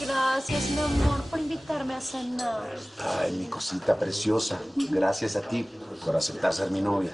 Gracias, mi amor, por invitarme a cenar. Ay, mi cosita preciosa. Gracias a ti por aceptar ser mi novia.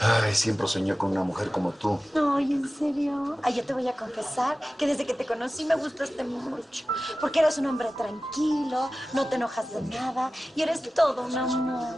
Ay, siempre soñé con una mujer como tú. Ay, ¿en serio? Ay, yo te voy a confesar que desde que te conocí me gustaste mucho. Porque eres un hombre tranquilo, no te enojas de nada y eres todo un amor.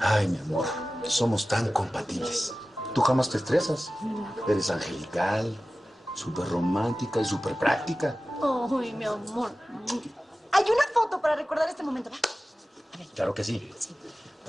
Ay, mi amor, somos tan compatibles. Tú jamás te estresas. Eres angelical, súper romántica y súper práctica. Ay, mi amor. Hay una foto para recordar este momento. ¿va? Claro que sí.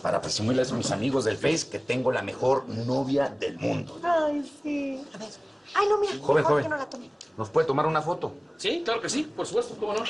Para presumirles a mis amigos del Face que tengo la mejor novia del mundo. Ay, sí. A ver. Ay, no, mira. Joven, mejor joven. que no la tome. ¿Nos puede tomar una foto? Sí, claro que sí, por supuesto, cómo no. A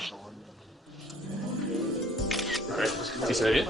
ver, ¿sí se ve bien?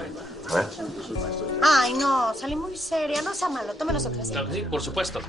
A ver. Ay, no, salí muy seria. No sea malo, tómenos otra vez. Claro que sí, por supuesto.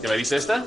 ¿Qué me dice esta?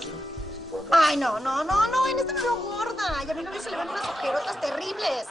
Ay, no, no, no, no, en esta me veo gorda. Y a mi novio se le ven unas ojerotas terribles.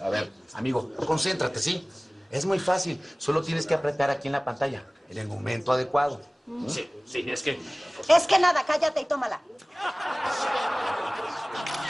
A ver, amigo, concéntrate, ¿sí? Es muy fácil. Solo tienes que apretar aquí en la pantalla, en el momento adecuado. Sí, sí, es que. Es que nada, cállate y tómala.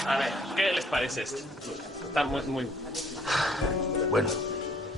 A ver, ¿qué les parece esto? Está muy, muy. Bueno,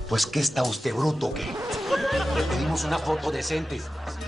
pues ¿qué está usted bruto o qué? Le pedimos una foto decente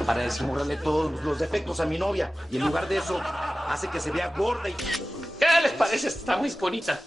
para disimularle todos los defectos a mi novia. Y en lugar de eso, hace que se vea gorda y... ¿Qué les parece? Está muy bonita.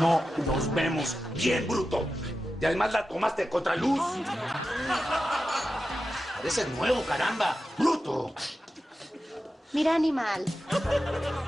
No nos vemos bien, bruto. Y además la tomaste contra luz. Ese nuevo, caramba. Bruto. Mira, animal.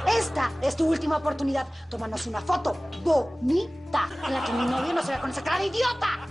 Esta es tu última oportunidad. Tómanos una foto bonita en la que mi novio no se vea con esa cara de idiota.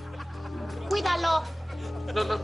Cuídalo. No, no, no.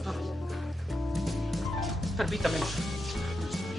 Permítame.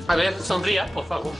A ver, sonría, por favor.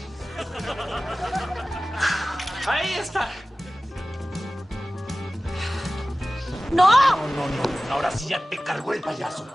Ahí está. ¡No! No, no, no. Ahora sí ya te cargó el payaso.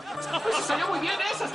Pues salió muy bien esa.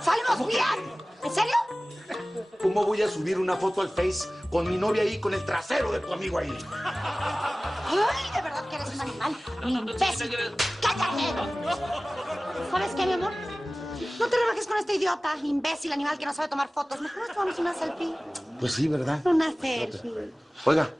¡Salimos bien! ¿En serio? ¿Cómo voy a subir una foto al Face con mi novia ahí, con el trasero de tu amigo ahí? ¡Ay, de verdad que eres un animal! ¡Un imbécil! ¡Cállate! ¿Sabes qué, mi amor? No te rebajes con este idiota, imbécil, animal que no sabe tomar fotos. Mejor nos tomamos una selfie. Pues sí, ¿verdad? Una selfie. Oiga,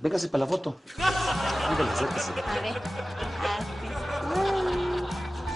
véngase para la foto. Ándale, acérquese. A ver.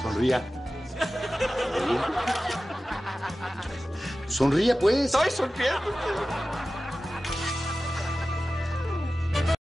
Sonría. Sonría, pues. Estoy sonriendo.